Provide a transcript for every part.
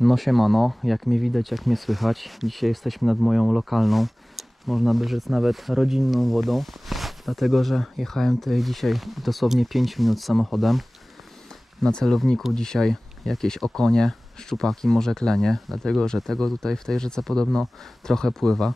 No siemano, jak mnie widać, jak mnie słychać. Dzisiaj jesteśmy nad moją lokalną, można by rzec nawet rodzinną wodą, dlatego że jechałem tutaj dzisiaj dosłownie 5 minut samochodem. Na celowniku dzisiaj jakieś okonie, szczupaki, może klenie, dlatego że tego tutaj w tej rzece podobno trochę pływa.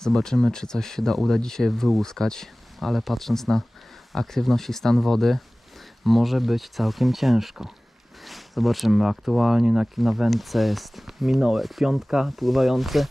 Zobaczymy, czy coś się da uda dzisiaj wyłuskać, ale patrząc na aktywność i stan wody, może być całkiem ciężko. Zobaczymy, aktualnie na, na wędce jest minołek, piątka pływający,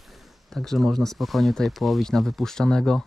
także można spokojnie tutaj połowić na wypuszczanego,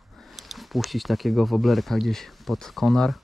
wpuścić takiego woblerka gdzieś pod konar,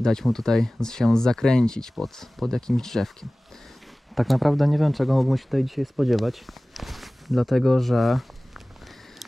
dać mu tutaj się zakręcić pod, pod jakimś drzewkiem. Tak naprawdę nie wiem, czego mógłbym się tutaj dzisiaj spodziewać, dlatego że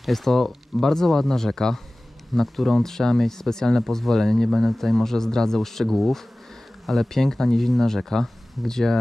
jest to bardzo ładna rzeka, na którą trzeba mieć specjalne pozwolenie. Nie będę tutaj może zdradzał szczegółów, ale piękna, nizinna rzeka, gdzie,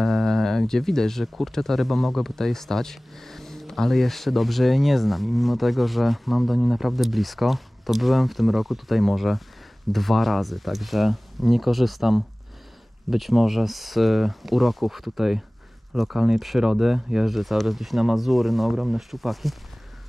gdzie widać, że kurczę ta ryba mogłaby tutaj stać, ale jeszcze dobrze jej nie znam. I mimo tego, że mam do niej naprawdę blisko, to byłem w tym roku tutaj może dwa razy, także nie korzystam być może z y, uroków tutaj lokalnej przyrody. Jeżdżę cały czas gdzieś na Mazury, na ogromne szczupaki,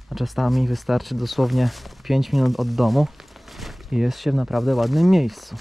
a czasami wystarczy dosłownie 5 minut od domu i jest się w naprawdę ładnym miejscu.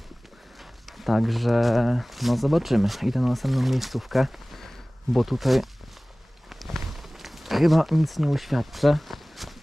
Także no zobaczymy. Idę na następną miejscówkę, bo tutaj chyba nic nie uświadczę.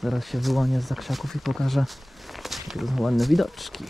Zaraz się wyłonię z krzaków i pokażę jakie to są ładne widoczki.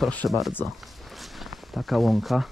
Proszę bardzo. Taka łąka.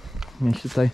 Mieć tutaj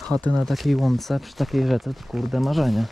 chaty na takiej łące przy takiej rzece to kurde marzenie.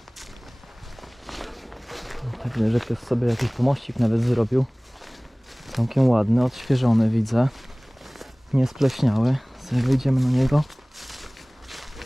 Pewnie, że ktoś sobie jakiś pomościk nawet zrobił. Całkiem ładny, odświeżony widzę. Nie spleśniały. Sobie wyjdziemy na niego.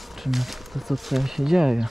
Zobaczymy to co tutaj się dzieje.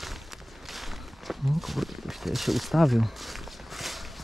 No kurde, ktoś tutaj się ustawił.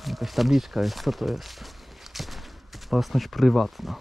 Jakaś tabliczka jest, co to jest? Własność prywatna.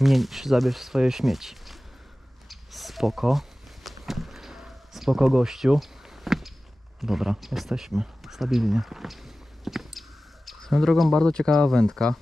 Nie niż, zabierz swoje śmieci. Spoko. Spoko gościu. Dobra, jesteśmy. Stabilnie. Swoją drogą bardzo ciekawa wędka.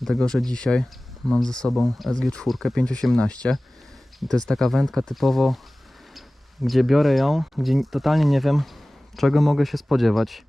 Dlatego, że dzisiaj mam ze sobą SG4 518 i to jest taka wędka typowo gdzie biorę ją, gdzie totalnie nie wiem czego mogę się spodziewać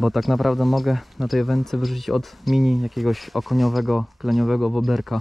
bo tak naprawdę mogę na tej wędce wyrzucić od mini jakiegoś okoniowego, kleniowego woberka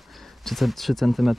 3 cm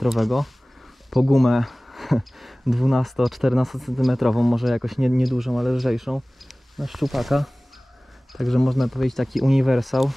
po gumę 12-14 cm, może jakoś nie, niedużą, ale lżejszą na szczupaka. Także można powiedzieć taki uniwersał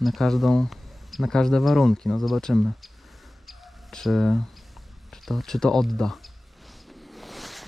na każdą na każde warunki. No zobaczymy, czy, czy, to, czy to odda.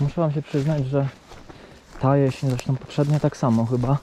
Muszę Wam się przyznać, że ta jesień, zresztą poprzednia tak samo chyba,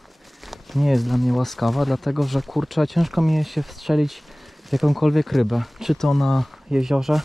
nie jest dla mnie łaskawa, dlatego że kurczę, ciężko mi się wstrzelić w jakąkolwiek rybę. Czy to na jeziorze,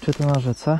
czy to na rzece.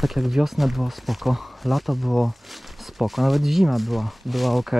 Tak jak wiosna było spoko, lato było spoko, nawet zima była, była ok.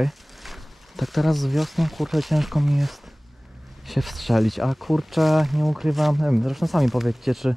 Tak teraz z wiosną, kurczę, ciężko mi jest się wstrzelić, a kurczę, nie ukrywam, nie wiem, zresztą sami powiedzcie, czy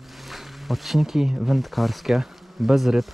odcinki wędkarskie bez ryb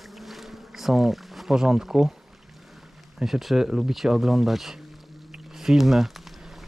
są w porządku. W sensie, czy lubicie oglądać filmy,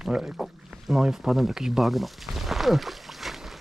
Ojejku, no i wpadłem w jakieś bagno.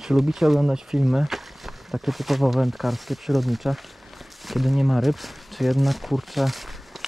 Czy lubicie oglądać filmy takie typowo wędkarskie, przyrodnicze, kiedy nie ma ryb, czy jednak kurczę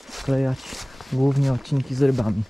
sklejać głównie odcinki z rybami?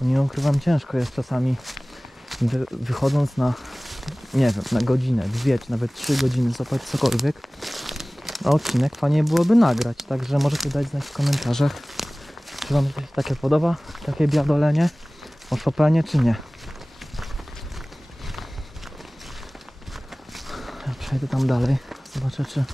Bo nie ukrywam, ciężko jest czasami wy, wychodząc na, nie wiem, na godzinę, dwie, czy nawet trzy godziny złapać cokolwiek, a odcinek fajnie byłoby nagrać, także możecie dać znać w komentarzach, czy Wam się takie podoba, takie biadolenie o Chopinie, czy nie. Ja przejdę tam dalej, zobaczę, czy,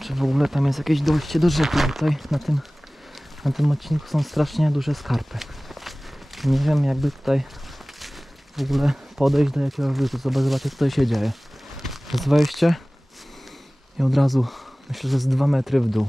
czy w ogóle tam jest jakieś dojście do rzeki tutaj, na tym, na tym odcinku są strasznie duże skarpy. Nie wiem, jakby tutaj w ogóle podejść do jakiegoś wyżu, zobaczyć co tutaj się dzieje. Jest wejście i od razu myślę, że z 2 metry w dół.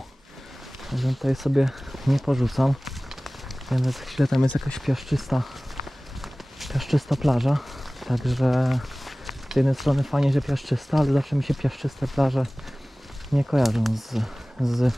Także tutaj sobie nie porzucam. Wiem, że za chwilę tam jest jakaś piaszczysta, piaszczysta plaża. Także z jednej strony fajnie, że piaszczysta, ale zawsze mi się piaszczyste plaże nie kojarzą z, z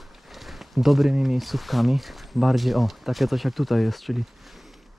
dobrymi miejscówkami. Bardziej o, takie coś jak tutaj jest, czyli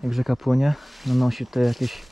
jak rzeka płynie, nanosi tutaj jakieś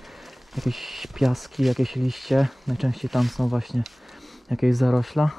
jakieś piaski, jakieś liście. Najczęściej tam są właśnie jakieś zarośla.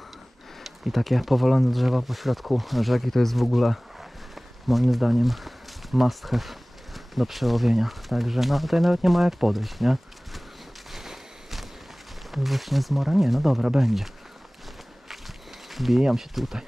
I takie powalone drzewa po środku rzeki to jest w ogóle moim zdaniem must have do przełowienia. Także no tutaj nawet nie ma jak podejść, nie? Właśnie zmora? Nie, no dobra, będzie. Bijam się tutaj.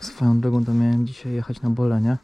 Swoją drogą to miałem dzisiaj jechać na bolenie,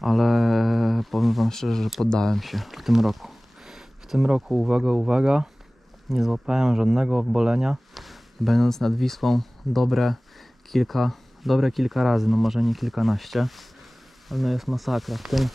ale powiem Wam szczerze, że poddałem się w tym roku. W tym roku, uwaga, uwaga, nie złapałem żadnego bolenia, będąc nad Wisłą dobre kilka, dobre kilka razy, no może nie kilkanaście, ale no jest masakra. W tym,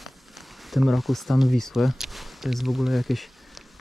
w tym roku stan Wisły to jest w ogóle jakieś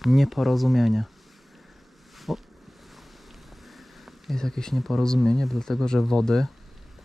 nieporozumienie. O. Jest jakieś nieporozumienie, dlatego że wody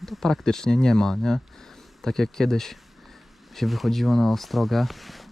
to praktycznie nie ma, nie? Tak jak kiedyś się wychodziło na ostrogę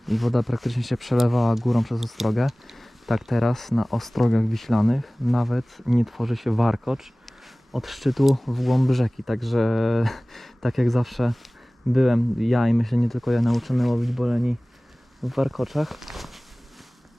i woda praktycznie się przelewała górą przez ostrogę, tak teraz na ostrogach wiślanych nawet nie tworzy się warkocz od szczytu w głąb rzeki. Także tak jak zawsze byłem ja i myślę nie tylko ja nauczony łowić boleni w warkoczach.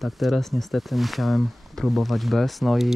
Tak teraz niestety musiałem próbować bez, no i,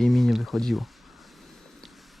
i mi nie wychodziło.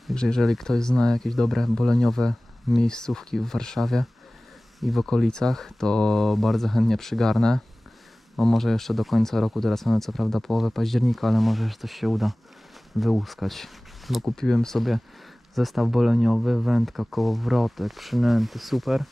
Także jeżeli ktoś zna jakieś dobre boleniowe miejscówki w Warszawie i w okolicach, to bardzo chętnie przygarnę. No może jeszcze do końca roku, teraz mamy co prawda połowę października, ale może jeszcze coś się uda wyłuskać. Bo kupiłem sobie zestaw boleniowy, wędka, kołowrotek, przynęty, super,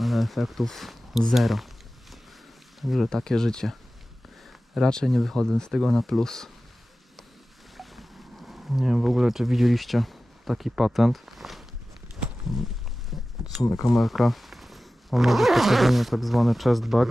ale efektów zero. Także takie życie. Raczej nie wychodzę z tego na plus. Nie wiem w ogóle czy widzieliście taki patent. Odsunę kamerkę. On ma wyposażenie tak zwany chest bag,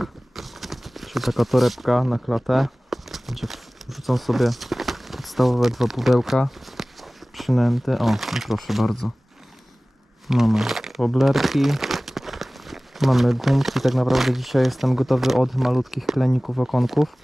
czyli taka torebka na klatę, gdzie wrzucam sobie podstawowe dwa pudełka, przynęty. O, i proszę bardzo. Mamy woblerki, mamy gumki. Tak naprawdę dzisiaj jestem gotowy od malutkich kleników okonków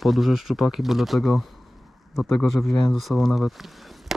po duże szczupaki, bo dlatego, dlatego że wziąłem ze sobą nawet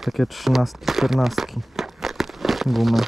takie 13-14 gumy.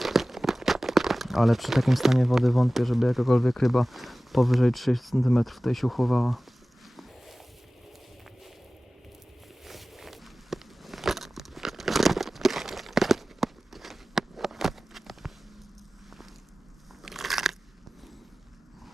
Ale przy takim stanie wody wątpię, żeby jakakolwiek ryba powyżej 30 cm tutaj się uchowała.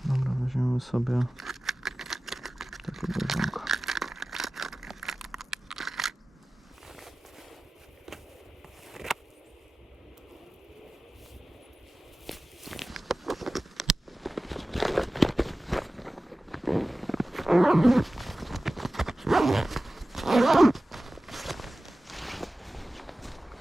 Dobra, weźmiemy sobie takiego zamka.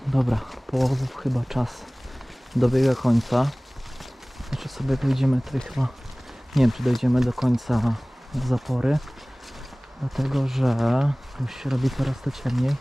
Dobra, połowów chyba czas dobiega końca. Znaczy sobie dojdziemy tutaj chyba, nie wiem czy dojdziemy do końca zapory, dlatego że już się robi coraz to ciemniej,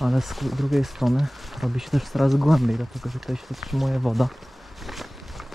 ale z drugiej strony robi się też coraz głębiej, dlatego że tutaj się zatrzymuje woda.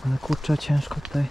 Ale kurczę, ciężko tutaj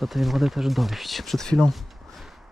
do tej wody też dojść. Przed chwilą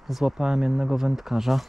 złapałem jednego wędkarza.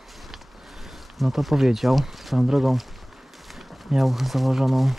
No to powiedział, swoją drogą miał założoną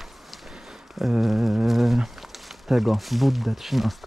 tego Buddę 13.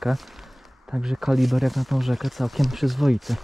Także kaliber jak na tą rzekę całkiem przyzwoity.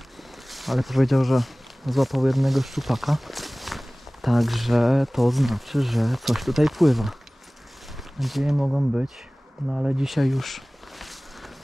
Ale powiedział, że złapał jednego szczupaka. Także to znaczy, że coś tutaj pływa. Nadzieje mogą być, no ale dzisiaj już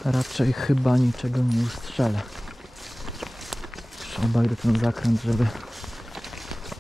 raczej chyba niczego nie ustrzelę. Jeszcze obejdę ten zakręt, żeby,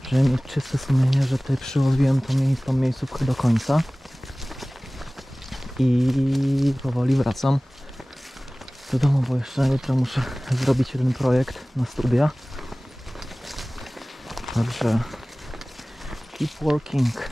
żeby mieć czyste sumienie, że tutaj przyłowiłem tą, mie- tą miejscówkę do końca. I powoli wracam do domu, bo jeszcze jutro muszę zrobić jeden projekt na studia. Także keep working,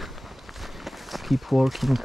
keep working,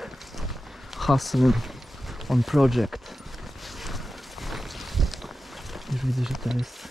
hustle on project. Już widzę, że to jest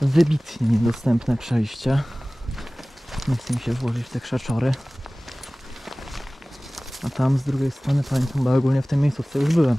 wybitnie niedostępne przejście. Nie chcę mi się włożyć w te krzaczory. A tam z drugiej strony pamiętam, bo ogólnie w tym miejscu, co już byłem.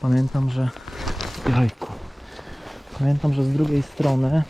Pamiętam, że. Jajku. Pamiętam, że z drugiej strony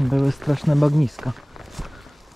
były straszne bagniska.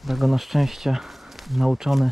Dlatego na szczęście nauczony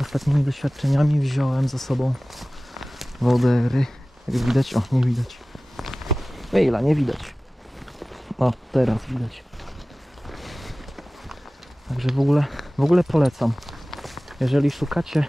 ostatnimi doświadczeniami wziąłem ze sobą wodery. Jak widać, o nie widać. Ejla, nie widać. O, teraz widać. Także w ogóle, w ogóle polecam. Jeżeli szukacie,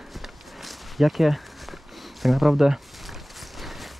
jakie Tak naprawdę,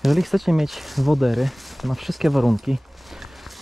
jeżeli chcecie mieć wodery na wszystkie warunki,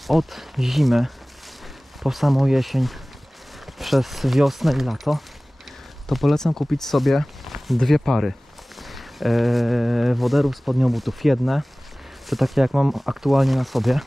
od zimy po samą jesień, przez wiosnę i lato, to polecam kupić sobie dwie pary e, woderów spodniobutów. Jedne to takie jak mam aktualnie na sobie,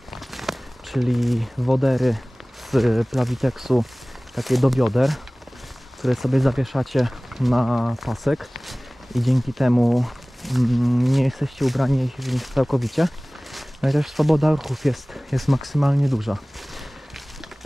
czyli wodery z Plavitexu takie do bioder, które sobie zawieszacie na pasek i dzięki temu mm, nie jesteście ubrani całkowicie. No i też swoboda ruchów jest, jest maksymalnie duża.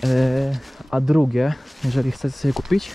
E, a drugie, jeżeli chcecie sobie kupić,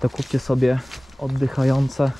to kupcie sobie oddychające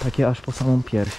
takie aż po samą pierś.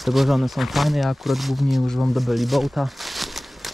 Z tego, że one są fajne, ja akurat głównie używam do belly boata,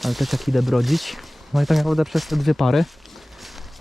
ale też jak idę brodzić. No i tak naprawdę przez te dwie pary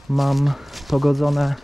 mam pogodzone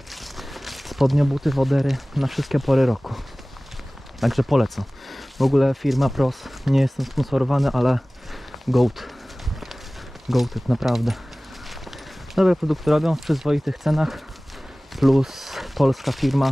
spodniobuty wodery na wszystkie pory roku. Także polecam. W ogóle firma Pros, nie jestem sponsorowany, ale Goat. Goated naprawdę. Dobre produkty robią w przyzwoitych cenach, plus polska firma,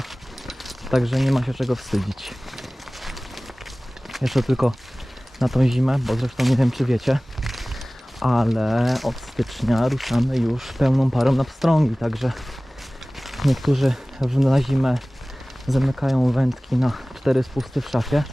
także nie ma się czego wstydzić. Jeszcze tylko na tą zimę, bo zresztą nie wiem czy wiecie, ale od stycznia ruszamy już pełną parą na pstrągi, także niektórzy na zimę zamykają wędki na cztery spusty w szafie.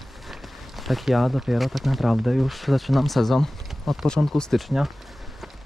Tak ja dopiero tak naprawdę już zaczynam sezon od początku stycznia,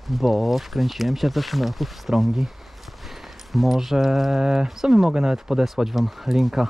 bo wkręciłem się w zeszłym roku w pstrągi. Może w sumie mogę nawet podesłać Wam linka.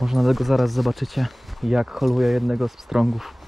Może nawet go zaraz zobaczycie, jak holuję jednego z pstrągów.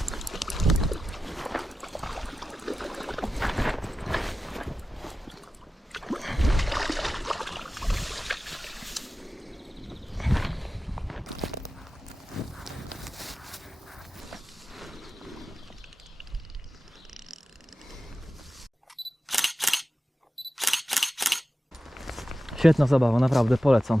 Świetna zabawa, naprawdę polecam.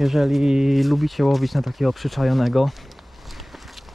Jeżeli lubicie łowić na takiego przyczajonego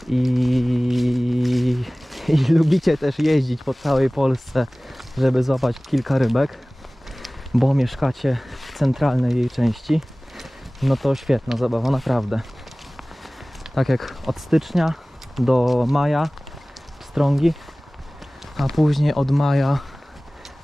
i, i lubicie też jeździć po całej Polsce, żeby złapać kilka rybek, bo mieszkacie w centralnej jej części, no to świetna zabawa, naprawdę. Tak jak od stycznia do maja strągi, a później od maja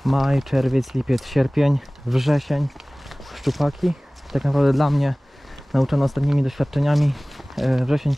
maj, czerwiec, lipiec, sierpień, wrzesień, szczupaki. Tak naprawdę dla mnie nauczony ostatnimi doświadczeniami e, wrzesień,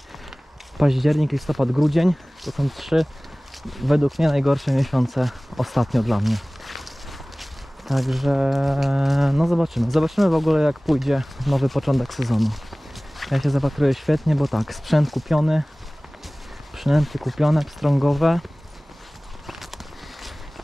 październik, listopad, grudzień to są trzy według mnie najgorsze miesiące ostatnio dla mnie. Także no zobaczymy. Zobaczymy w ogóle jak pójdzie nowy początek sezonu. Ja się zapatruję świetnie, bo tak, sprzęt kupiony, przynęty kupione, pstrągowe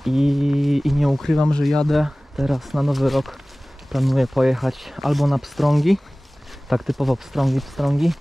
i, i nie ukrywam, że jadę teraz na nowy rok. Planuję pojechać albo na pstrągi, tak typowo pstrągi, pstrągi,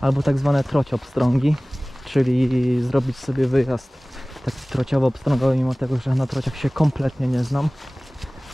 albo tak zwane trocio-pstrągi, czyli zrobić sobie wyjazd taki trociowo-pstrągowy, mimo tego, że na trociach się kompletnie nie znam,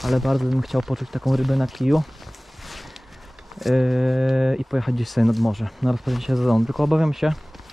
ale bardzo bym chciał poczuć taką rybę na kiju yy, i pojechać gdzieś sobie nad morze na rozpoczęcie sezonu. Tylko obawiam się,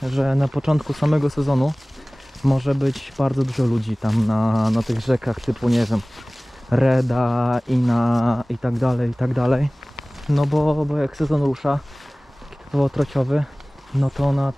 że na początku samego sezonu może być bardzo dużo ludzi tam na, na tych rzekach typu, nie wiem, Reda, Ina i tak dalej, i tak dalej. No bo, bo jak sezon rusza, taki typowo trociowy, no to nad,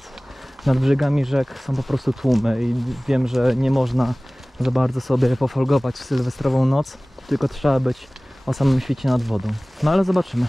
nad brzegami rzek są po prostu tłumy i wiem, że nie można za bardzo sobie pofolgować w sylwestrową noc, tylko trzeba być o samym świcie nad wodą. No ale zobaczymy.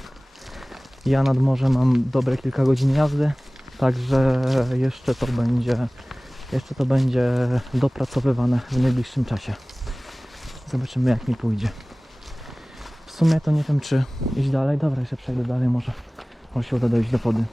Ja nad morzem mam dobre kilka godzin jazdy, także jeszcze to będzie jeszcze to będzie dopracowywane w najbliższym czasie. Zobaczymy jak mi pójdzie. W sumie to nie wiem czy iść dalej. Dobra, jeszcze przejdę dalej, może, może się uda dojść do wody.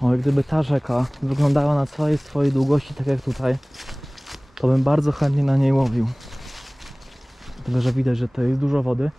O, gdyby ta rzeka wyglądała na całej swojej długości tak jak tutaj, to bym bardzo chętnie na niej łowił. dlatego że widać, że to jest dużo wody.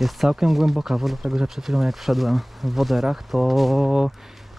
Jest całkiem głęboka woda, dlatego że przed chwilą jak wszedłem w woderach, to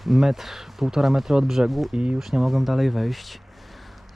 metr, półtora metra od brzegu i już nie mogłem dalej wejść.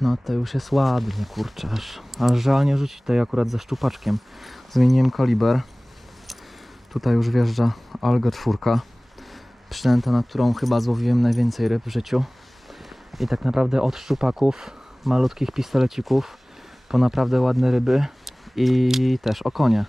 No to już jest ładnie, kurczę, aż, aż żal nie rzucić tutaj akurat ze szczupaczkiem. Zmieniłem kaliber. Tutaj już wjeżdża Alga 4. Przynęta, na którą chyba złowiłem najwięcej ryb w życiu. I tak naprawdę od szczupaków, malutkich pistolecików, po naprawdę ładne ryby i też okonie.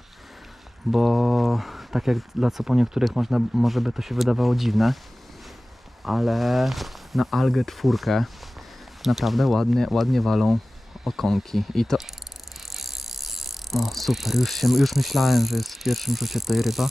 Bo tak jak dla co po niektórych można, może by to się wydawało dziwne, ale na algę czwórkę naprawdę ładnie, ładnie walą okonki. I to. O, super, już, się, już myślałem, że jest w pierwszym rzucie tutaj ryba,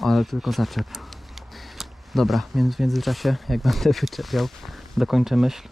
ale tylko zaczep. Dobra, więc w międzyczasie, jak będę wyczepiał, dokończę myśl.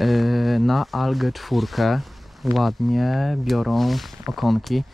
Yy, na algę czwórkę ładnie biorą okonki.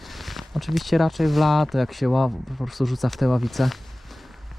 Oczywiście raczej w lato, jak się ław, po prostu rzuca w te ławice,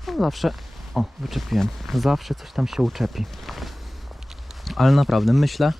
no zawsze, o, wyczepiłem, zawsze coś tam się uczepi. Ale naprawdę myślę,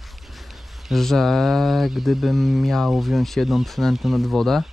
że gdybym miał wziąć jedną przynętę nad wodę,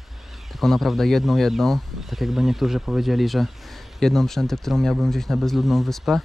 taką naprawdę jedną, jedną, tak jakby niektórzy powiedzieli, że jedną przynętę, którą miałbym wziąć na bezludną wyspę,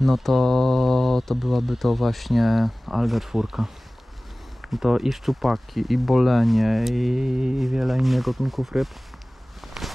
no to, to byłaby to właśnie alga czwórka. To i szczupaki, i bolenie, i, wiele innych gatunków ryb.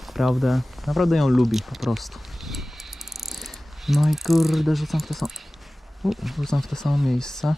Naprawdę, naprawdę ją lubi po prostu. No i kurde, rzucam w to samo. U, w to samo miejsce.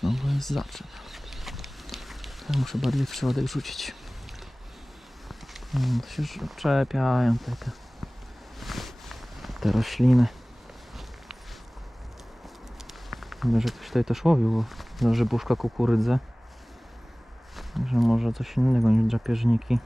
Znowu jest zaczep. Tak muszę bardziej w środek rzucić. Mm, To się czepiają te, te, te rośliny. Myślę, że ktoś tutaj też łowił, bo leży buszka kukurydzy. Także może coś innego niż drapieżniki.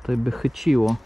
Tutaj by chyciło.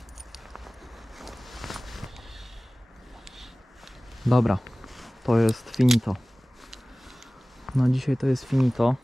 Dobra, to jest finito. No dzisiaj to jest finito.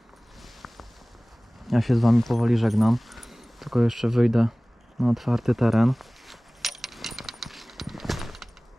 Ja się z Wami powoli żegnam. Tylko jeszcze wyjdę na otwarty teren.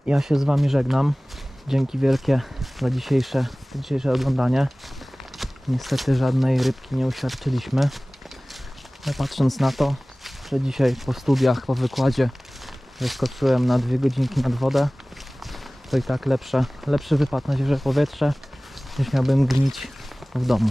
Ja się z Wami żegnam. Dzięki wielkie za dzisiejsze, dzisiejsze oglądanie. Niestety żadnej rybki nie uświadczyliśmy. Ale patrząc na to, że dzisiaj po studiach, po wykładzie wyskoczyłem na dwie godzinki nad wodę, to i tak lepsze, lepszy wypad na świeże powietrze niż miałbym gnić w domu.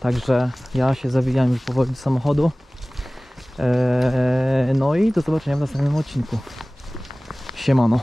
Także ja się zawijam już powoli do samochodu. Eee, no i do zobaczenia w następnym odcinku. Siemano.